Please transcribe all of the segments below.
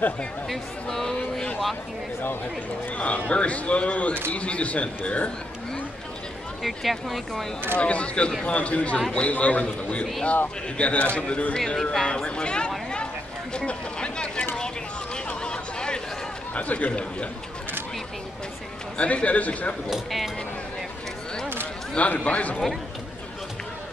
They're slowly walking their Uh, very slow, easy descent there. They're definitely going for I guess it's because the pontoons are way lower than the wheels. Oh. You got to have something to do with really their uh, fast right in mind? the water. That's a good idea. Creeping closer and closer. I think that is acceptable. And their first one is Not advisable.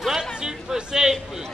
Wetsuit for safety.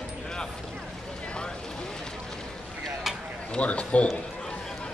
The water's cold.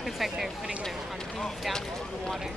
Looks like they're putting their pontoons down into the water.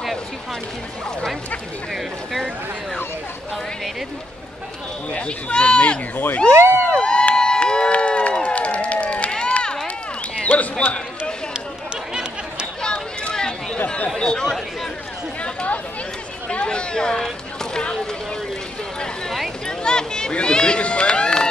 They have two pontoons in front to keep their third wheel elevated. This is the maiden voyage. And What a splash! We got the biggest splash and the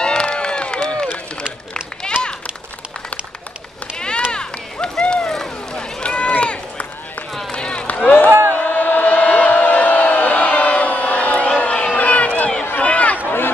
largest splash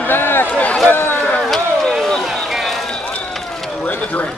back to back there. We're in the drain.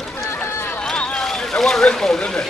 That water is cold, isn't it?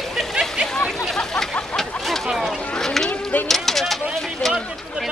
They need, they need their safety thing. It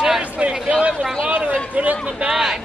Seriously, fill it with water and put it in the not bag.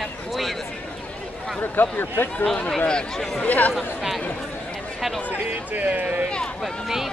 Put a couple of your pit crew in the back. Yeah. On the back and pedals. But maybe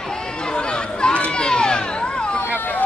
recover.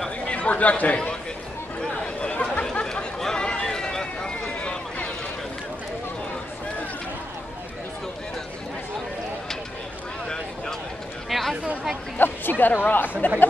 I think we need more duct tape. And it also looks like the Oh, she got a rock. outside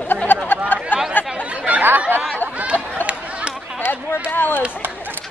was more ballast.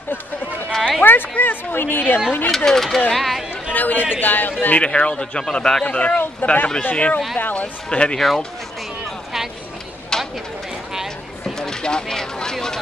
Alright. Where's Chris when we need him? We need the, the. I know we need the guy on the back. Need a herald to jump on the back the of the herald, the, back ba- of the the machine. herald ballast. The heavy herald. Like they attached the bucket that they had. They have filled.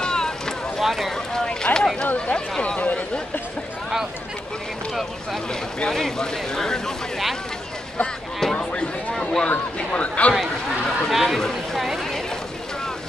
I don't know that that's going to do it, is it? Oh, they're gonna fill the bucket with water and put it on the back of the We're always put water, take water out of the machine, not put it into it. Try it again.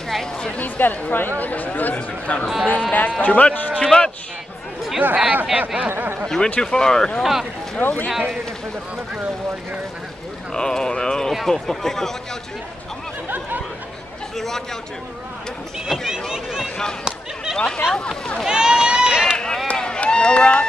Try it. So he's got it trying to Do it as a counter. lean back. Too much. Too much. Too back heavy. You went too far. Oh, Oh, now for the flipper award here. Oh no. Rock out too. To the rock out too. rock out? No rock?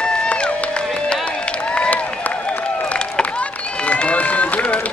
So far, so good.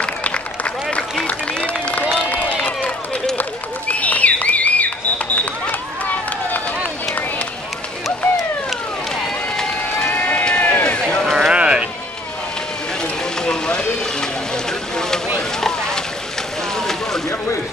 Try to keep an even plump All right. Do you have a lead?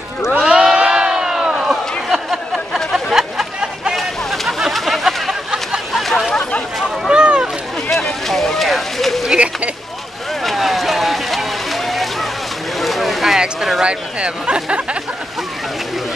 You guys. Kayak's ride with him.